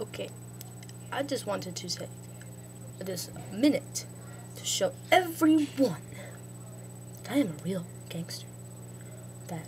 Okay, I just wanted to take this minute to show everyone that I am a real gangster. That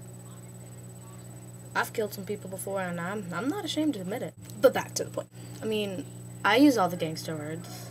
I've killed some people before and I'm, I'm not ashamed to admit it. But back to the point. I mean, I use all the gangster words.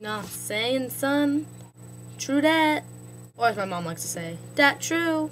Not saying, son. True that. Or as my mom likes to say, that true.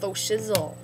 Faux shizzle.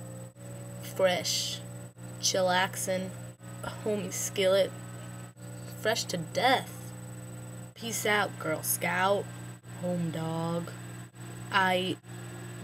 Fresh. Chillaxin. Homie skillet. Fresh to death. Peace out, Girl Scout. Home dog. I.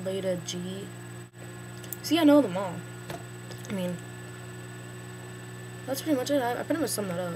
Leda G. See, I know them all. I mean, that's pretty much it. I, I pretty much summed that up.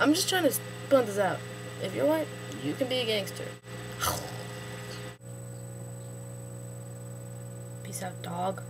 I'm just trying to point this out. If you're white, you can be a gangster. Peace out, dog.